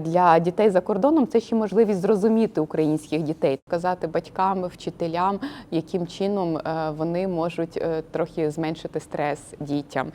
для дітей за кордоном це ще можливість зрозуміти українських дітей, показати батькам, вчителям, яким чином е, вони можуть е, трохи зменшити стрес дітям.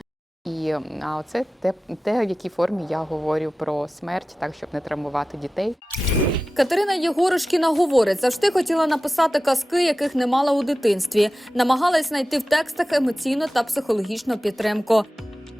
І а оце те, те, в якій формі я говорю про смерть, так щоб не травмувати дітей. Катерина Єгорушкіна говорить, завжди хотіла написати казки, яких не мала у дитинстві. Намагалась знайти в текстах емоційну та психологічну підтримку.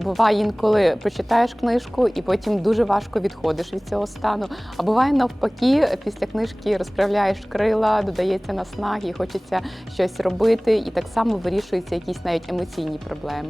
Буває інколи прочитаєш книжку і потім дуже важко відходиш від цього стану. А буває навпаки, після книжки розправляєш крила, додається наснаги, хочеться щось робити, і так само вирішуються якісь навіть емоційні проблеми.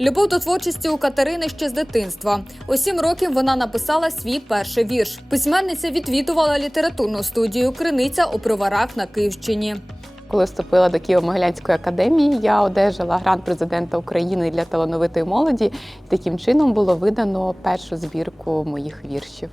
Любов до творчості у Катерини ще з дитинства. У сім років вона написала свій перший вірш. Письменниця відвідувала літературну студію Криниця у Проварах на Київщині. Коли вступила до Києво-Могилянської академії, я одержала грант президента України для талановитої молоді. Таким чином було видано першу збірку моїх віршів.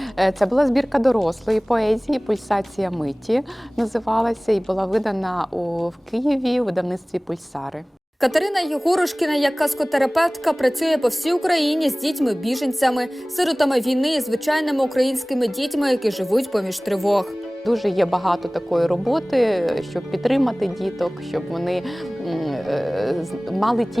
Е, Це була збірка дорослої поезії Пульсація миті називалася і була видана у в Києві у видавництві Пульсари. Катерина Єгорушкіна, як казкотерапевтка, працює по всій Україні з дітьми-біженцями, сиротами війни і звичайними українськими дітьми, які живуть поміж тривог. Дуже є багато такої роботи, щоб підтримати діток, щоб вони е, мали ті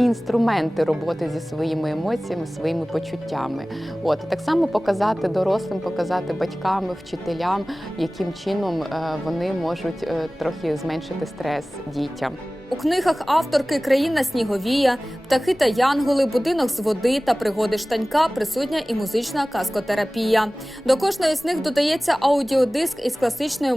інструменти роботи зі своїми емоціями, своїми почуттями. От так само показати дорослим, показати батькам, вчителям, яким чином е, вони можуть е, трохи зменшити стрес дітям. У книгах авторки Країна Сніговія, Птахи та Янголи, Будинок з води та пригоди штанька присутня і музична казкотерапія. До кожної з них додається аудіодиск із класичною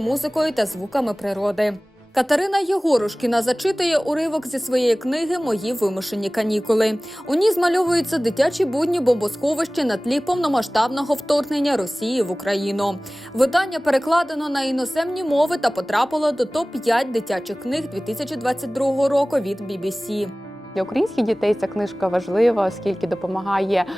музикою та звуками природи. Катерина Єгорушкіна зачитує уривок зі своєї книги Мої вимушені канікули. У ній змальовуються дитячі будні бомбосховища на тлі повномасштабного вторгнення Росії в Україну. Видання перекладено на іноземні мови та потрапило до топ 5 дитячих книг 2022 року від BBC. Для українських дітей ця книжка важлива, оскільки допомагає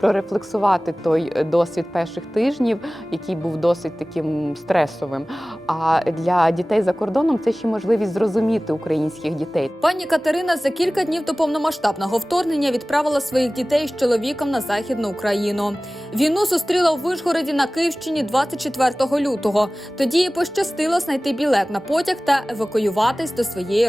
прорефлексувати той е, досвід перших тижнів, який був досить таким стресовим. А для дітей за кордоном це ще можливість зрозуміти українських дітей. Пані Катерина за кілька днів до повномасштабного вторгнення відправила своїх дітей з чоловіком на західну Україну. Війну зустріла у Вишгороді на Київщині 24 лютого. Тоді їй пощастило знайти білет на потяг та евакуюватись до своєї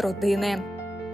родини.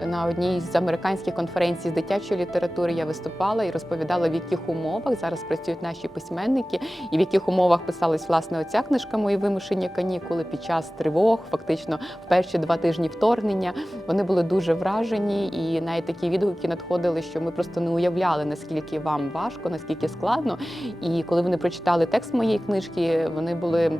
На одній з американських конференцій з дитячої літератури я виступала і розповідала, в яких умовах зараз працюють наші письменники, і в яких умовах писалась власне оця книжка Мої вимушені канікули під час тривог, фактично в перші два тижні вторгнення. Вони були дуже вражені, і навіть такі відгуки надходили, що ми просто не уявляли, наскільки вам важко, наскільки складно. І коли вони прочитали текст моєї книжки, вони були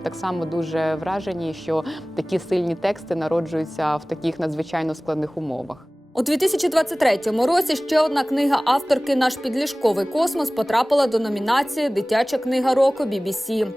так само дуже вражені, що такі сильні тексти народжуються в таких надзвичайно складних умовах. У 2023 році ще одна книга авторки Наш підліжковий космос потрапила до номінації Дитяча книга року BBC.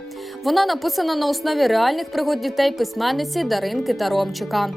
Вона написана на основі реальних пригод дітей письменниці Даринки та Ромчика.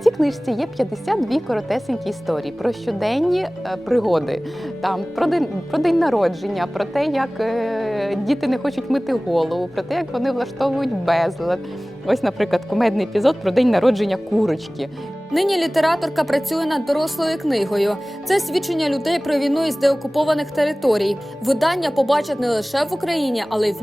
В цій книжці є 52 коротесенькі історії про щоденні е, пригоди, там про день, про день народження, про те, як е, діти не хочуть мити голову, про те, як вони влаштовують безлад. Ось, наприклад, кумедний епізод про день народження курочки. Нині літераторка працює над дорослою книгою. Це свідчення людей про війну із деокупованих територій. Видання побачать не лише в Україні, але й в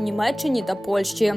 Німеччині та Польщі.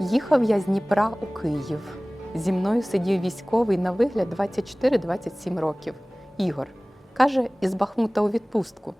Їхав я з Дніпра у Київ. Зі мною сидів військовий на вигляд 24-27 років. Ігор каже, із Бахмута у відпустку.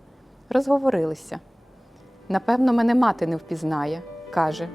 Розговорилися. Напевно, мене мати не впізнає, каже.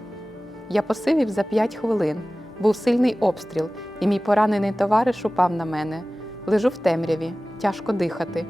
Я посивів за п'ять хвилин. Був сильний обстріл, і мій поранений товариш упав на мене. Лежу в темряві, тяжко дихати,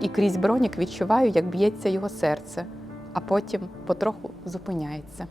і крізь бронік відчуваю, як б'ється його серце, а потім потроху зупиняється.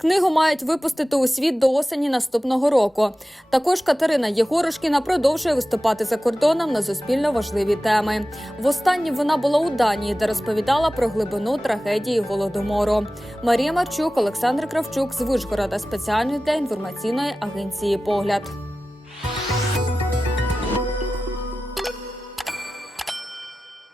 Книгу мають випустити у світ до осені наступного року. Також Катерина Єгорушкіна продовжує виступати за кордоном на суспільно важливі теми. Востаннє вона була у Данії, де розповідала про глибину трагедії голодомору. Марія Марчук, Олександр Кравчук з Вишгорода спеціально для інформаційної агенції Погляд.